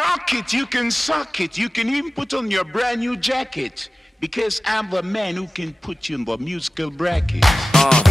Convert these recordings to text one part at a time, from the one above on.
rock it, you can suck it, you can even put on your brand new jacket. Because I'm the man who can put you in the musical bracket. Uh,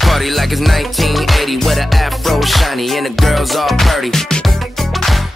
party like it's 1980 with an afro shiny and the girls all pretty.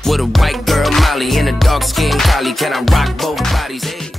With a white girl Molly and a dark skin collie, can I rock both bodies? Hey.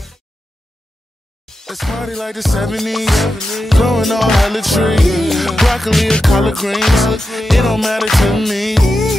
Let's party like the 70s, blowing all hella trees. Broccoli or collard greens, it don't matter to me.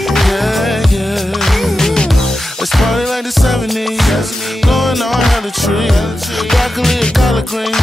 trees. Broccoli or collard greens,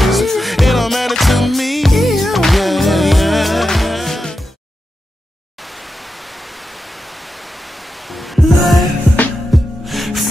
it don't matter to me. Yeah, yeah.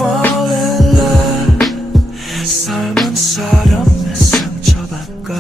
fall in love 삶은 사람의 상처받고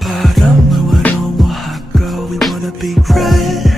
바람을 외로워하고 We wanna be right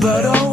But always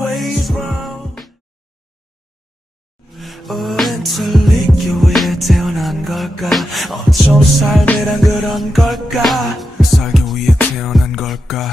엄청 삶이란 그런 걸까? 살기 위해 태어난 걸까?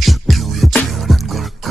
죽기 위해 태어난 걸까?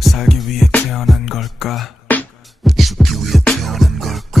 살기 위해 태어난 걸까? 죽기 위해 태어난 걸까?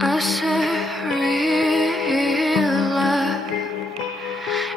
I said real life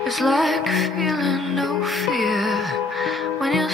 is like feeling no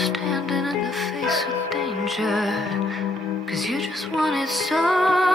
standing in the face of danger. Cause you just want it so.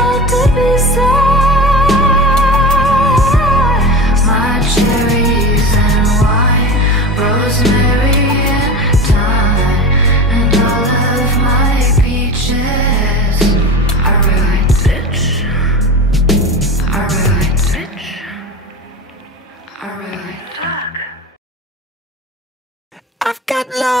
No.